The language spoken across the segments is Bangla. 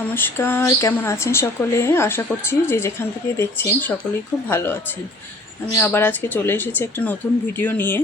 নমস্কার, কেমন আছেন সকলে? আশা করছি যে যেখান থেকে দেখছেন সকলেই খুব ভালো আছেন। আমি আবার আজকে চলে এসেছি একটা নতুন ভিডিও নিয়ে।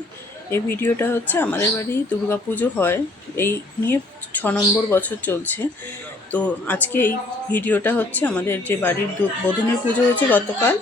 এই ভিডিওটা হচ্ছে আমাদের বাড়ি দুর্গা পুজো হয়। এই নিয়ে ছ নম্বর বছর চলছে। তো আজকে এই ভিডিওটা হচ্ছে আমাদের যে বাড়ির বোধনের পুজো হয়েছে গতকাল,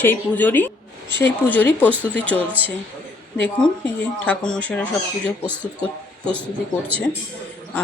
সেই পুজোরই সেই পুজোরই প্রস্তুতি চলছে। দেখুন, এই যে ঠাকুর ঠাকুরমশাইরা সব পুজো প্রস্তুত প্রস্তুতি করছে।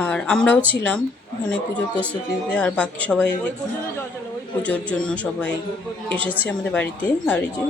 আর আমরাও ছিলাম এখানে পুজোর প্রস্তুতিতে আর বাকি সবাই দেখুন পুজোর জন্য সবাই এসেছে আমাদের বাড়িতে। আর এই যে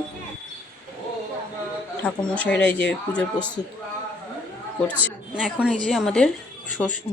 ঠাকুরমশাইরা এই যে পুজোর প্রস্তুত করছে। এখন এই যে আমাদের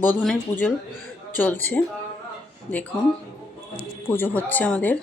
বোধনের পুজো চলছে। দেখুন, পুজো হচ্ছে আমাদের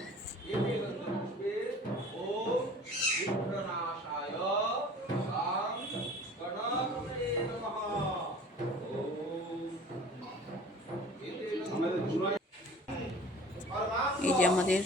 এই যে আমাদের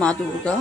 মা দুর্গা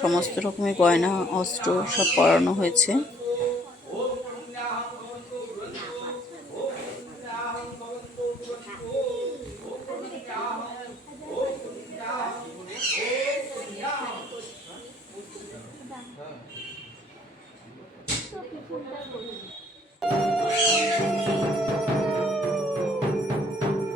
সমস্ত রকমের গয়না অস্ত্র সব পরানো হয়েছে।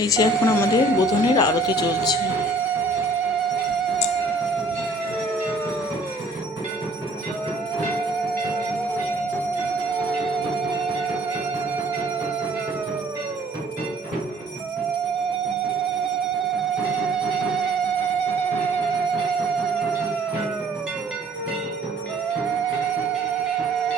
এই যে এখন আমাদের বোধনের আরতি চলছে।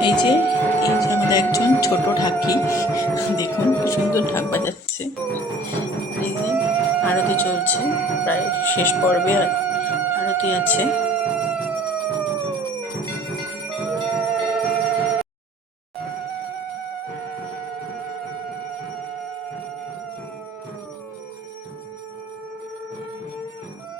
এই যে এই যে আমাদের একজন ছোট ঢাকি। দেখুন সুন্দর ঢাক বাজাচ্ছে। এই যে, আরতি চলছে, প্রায় শেষ পর্বে আর আরতি আছে।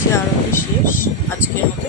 যে আরতি শেষ আজকের মতো